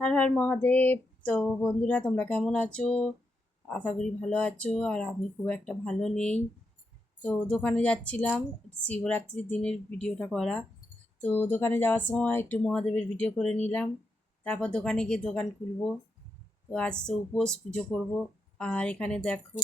হর হর মহাদেব। তো বন্ধুরা, তোমরা কেমন আছো? আশা করি ভালো আছো, আর আমি খুব একটা ভালো নেই। তো দোকানে যাচ্ছিলাম, শিবরাত্রির দিনের ভিডিওটা করা। তো দোকানে যাওয়ার সময় একটু মহাদেবের ভিডিও করে নিলাম। তারপর দোকানে গিয়ে দোকান খুলবো। তো আজ তো উপোস পুজো করব। আর এখানে দেখো,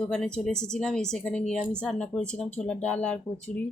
দোকানে চলে এসেছিলাম, এসে এখানে নিরামিষ রান্না করেছিলাম, ছোলার ডাল আর কচুরি।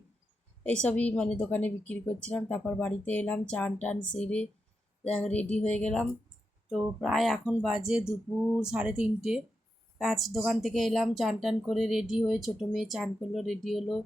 এইসবই মানে দোকানে বিক্রি করছিলাম। তারপর বাড়িতে এলাম, চান টান সেরে রেডি হয়ে গেলাম। তো প্রায় এখন বাজে দুপুর সাড়ে তিনটে। কাজ, দোকান থেকে এলাম, চান টান করে রেডি হয়ে ছোটো মেয়ে চান করল রেডি হলো।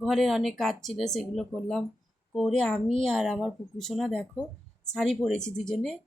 ঘরের অনেক কাজ ছিল, সেগুলো করলাম। করে আমি আর আমার পুকুসোনা দেখো, শাড়ি পরেছি দুজনে।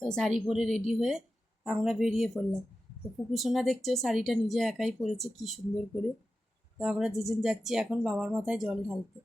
তো শাড়ি পরে রেডি হয়ে আমরা বেরিয়ে পড়লাম। তো পুকুসোনা দেখছ, শাড়িটা নিজে একাই পরেছে, কি সুন্দর করে। তো আমরা দুজন যাচ্ছি এখন বাবার মাথায় জল ঢালতে।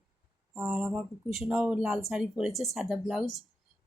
আর আমার পুকুসোনাও লাল শাড়ি পরেছে, সাদা ব্লাউজ।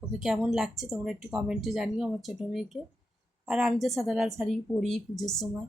ওকে কেমন লাগছে তোমরা একটু কমেন্টে জানিও আমার ছোটো মেয়েকে। আর আমি তো সাদা লাল শাড়ি পরি পুজোর সময়।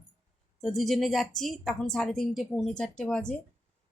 তো দুজনে যাচ্ছি, তখন সাড়ে তিনটে, পৌনে চারটে বাজে।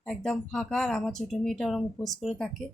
একদম ফাঁকা, আর আমার ছোটো মেয়েটা ওরম উপোস করে থাকে।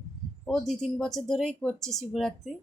ও দুই তিন বছর ধরেই করছে শিবরাত্রি,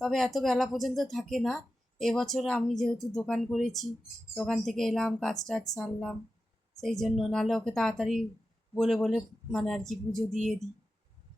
তবে এত বেলা পর্যন্ত থাকে না। এবছর আমি যেহেতু দোকান করেছি, দোকান থেকে এলাম, কাজ টাজ সারলাম, সেই জন্য নাহলে ওকে তাড়াতাড়ি বলে বলে মানে আর কি পুজো দিয়ে দিই।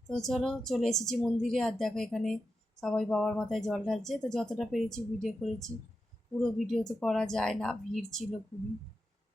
তো চলো, চলে এসেছি মন্দিরে, আর দেখো এখানে সবাই বাবার মাথায় জল ঢালছে। তো যতটা পেরেছি ভিডিও করেছি। পুরো ভিডিও তো করা যায় না, ভিড় ছিল খুবই।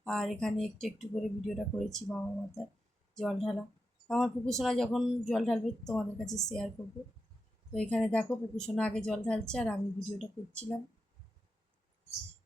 আর এখানে একটু একটু করে ভিডিওটা করেছি বাবার মাথায় জল ঢালা। আমার পুকুসোনা যখন জল ঢালবে তোমাদের কাছে শেয়ার করব। তো এখানে দেখো পুকুসোনা আগে জল ঢালছে আর আমি ভিডিওটা করছিলাম।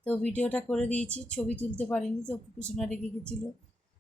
তো ভিডিওটা করে দিয়েছি, ছবি তুলতে পারিনি তো পুকুসোনা রেগে গেছিল।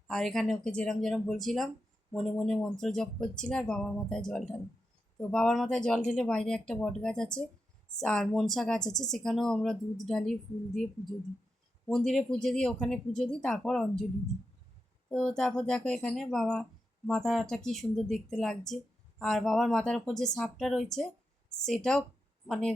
আর এখানে ওকে যেরম যেরম বলছিলাম, মনে মনে মন্ত্র জপ করছিল আর বাবার মাথায় জল ঢাল তো বাবার মাথায় জল ঢেলে বাইরে একটা বট গাছ আছে, আর মনসা গাছ আছে, সেখানেও আমরা দুধ ঢালি ফুল দিয়ে পুজো দিই। মন্দিরে পুজো দিয়ে ওখানে পুজো দিই, তারপর অঞ্জলি দিই। তো তারপর দেখো এখানে বাবা মাথাটা কি সুন্দর দেখতে লাগছে। আর বাবার মাথার ওপর যে সাপটা রয়েছে, সেটাও মানে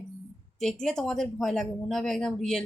দেখলে তোমাদের ভয় লাগবে, মনে হবে একদম রিয়েল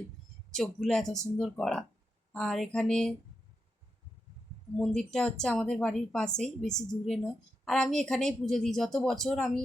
চোখগুলো এত সুন্দর করা। আর এখানে মন্দিরটা হচ্ছে আমাদের বাড়ির পাশেই, বেশি দূরে নয় আর আমি এখানেই পুজো দিই। যত বছর আমি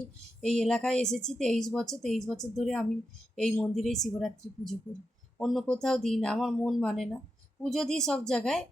এই এলাকায় এসেছি, তেইশ বছর তেইশ বছর ধরে আমি এই মন্দিরেই শিবরাত্রি পুজো করি। অন্য কোথাও দিই না, আমার মন মানে না। পুজো দিই সব জায়গায়,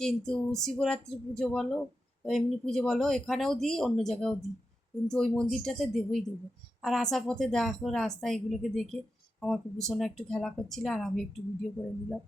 কিন্তু শিবরাত্রি পুজো বলো, এমনি পুজো বলো, এখানেও দিই, অন্য জায়গাও দিই। কিন্তু ওই মন্দিরটাতে দেবই দেবো। আর আসার পথে দেখো রাস্তা এগুলোকে দেখে আমার কুকুরসোনা একটু খেলা করছিল, আর আমি একটু ভিডিও করে নিলাম।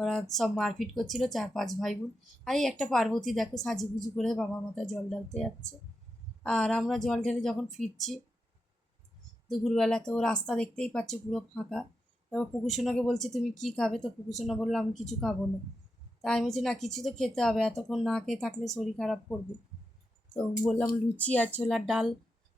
ওরা সব মারপিট করছিল চার পাঁচ ভাই বোন আর এই একটা পার্বতী দেখো সাজুগুজু করে বাবা মাথায় জল ঢালতে যাচ্ছে। আর আমরা জল ঢেলে যখন ফিরছি, দুপুরবেলা তো রাস্তা দেখতেই পাচ্ছ পুরো ফাঁকা। এবার পুকুসোনাকে বলছি, তুমি কি খাবে? তো পুকুসোনা বলল, আমি কিছু খাব না। তাই আমি বলছি, না, কিছু তো খেতে হবে, এতক্ষণ না খেয়ে থাকলে শরীর খারাপ করবে। তো বললাম, লুচি আর ছোলার ডাল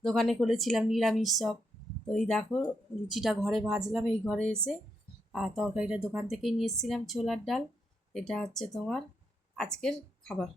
দোকানে করেছিলাম, নিরামিষ সব। তো এই দেখো, লুচিটা ঘরে ভাজলাম, এই ঘরে এসে আর তরকারিটা দোকান থেকেই নিয়ে এসেছিলাম ছোলার ডাল। এটা হচ্ছে তোমার আজকের খাবার।